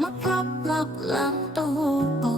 มาพรับรับหลังโตปอ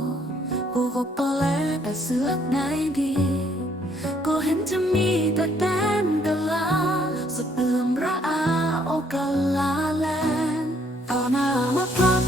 กูก็ปอแลแต่เสือกไหนดี ก็เห็นจะมีแต่แดนกะลาสะเติมระอาโอกะลาแลนต่อหน้ามาพรับ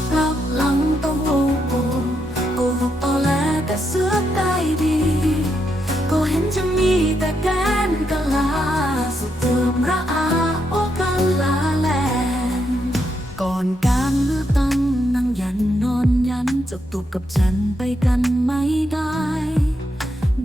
เลือกตั้งนั่งยันนอนยันจะตุกกับฉันไปกันไม่ได้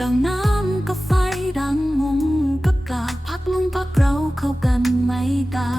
ดังน้ำกับไฟดังมุงกับกาพักลุงพักเราเข้ากันไม่ได้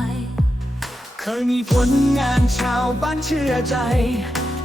เคยมีผลงานชาวบ้านเชื่อใจ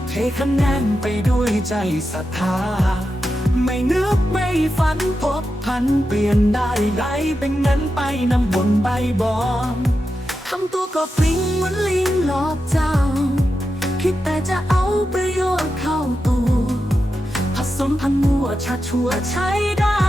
เทคะแนนไปด้วยใจศรัทธา ไม่นึกไม่ฝันพบพันเปลี่ยนได้ไรเป็นเงินไปนำบนใบบอนทำตัวก็ฟริ้งเหมือนลิงหลอกเจ้า ชาชัวใช้ได้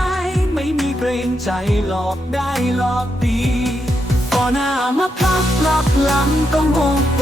ไม่มีเกรงใจหลอกได้หลอกดีก่อนหน้ามาพักหลับหลังต้องโงโก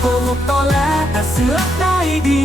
โกหกตอแลแต่เสือกได้ดี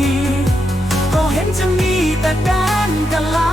ก็เห็นจะมีแต่แดนกะลา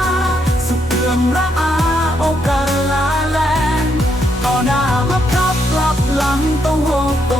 สุดเตือมระอาโอกาลาแลนก่อนหน้ามาพักหลับหลังต้องโงโก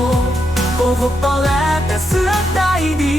โกหกตอแลแต่เสือกได้ดี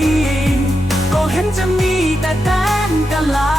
ก็เห็นจะมีแต่แดนกะลา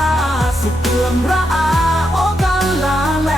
สุดเตือมระอาโอกาลาแล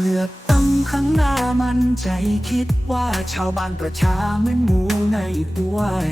เลือกตั้งข้างหน้ามันใจคิดว่าชาวบ้านประชาเหมือนหมูในตัวย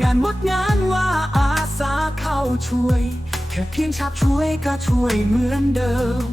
งานมดงานว่าอาสาเข้าช่วย แค่เพียงชักช่วยก็ช่วยเหมือนเดิม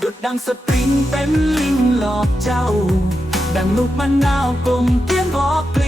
ดุดดังสปริงเป็นลิงหลอกเจ้า ดังลูกมะนาวกลมเตี้ยนพอก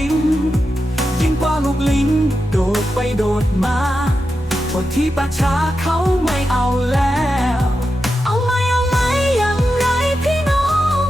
มาคนที่ประชาเขาไม่เอาแล้ว เอาไหมเอาไหมอย่างไรพี่น้อง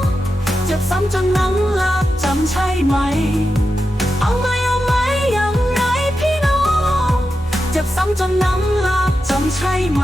เจ็บซ้ำจนหนังลาบจำใช่ไหม เอาไหมเอาไหมอย่างไรพี่น้องเจ็บซ้ำจนหนังลาบจำใช่ไหม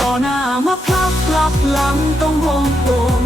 ต่อหน้ามาพลับพลับหลังต้องโงโกง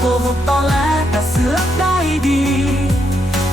โกหกตอแลแต่เสือกได้ดี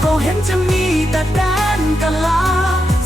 ก็เห็นจะมีแต่แดนกะลา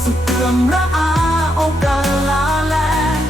สุดเตื่อมระอาโอกาลาแลน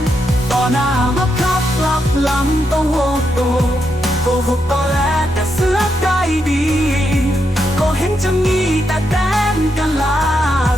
ต่อหน้ามาพลับพลับหลังต้องโงงโกโกหกตอแลแต่เสือได้ดี ก็เห็นจะมีแต่แดนกะลา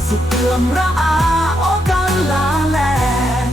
สุดเตื่อมระอาโอกาลาแลน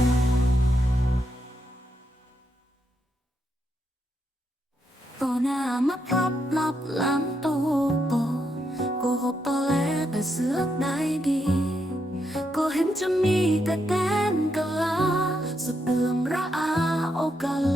ต่อหน้ามาพรับรับหลังโตโตโกหกตอแลแต่เสือได้ดี ก็เห็นจะมีแต่แดนกะลาสุดเติมระอาโอกาล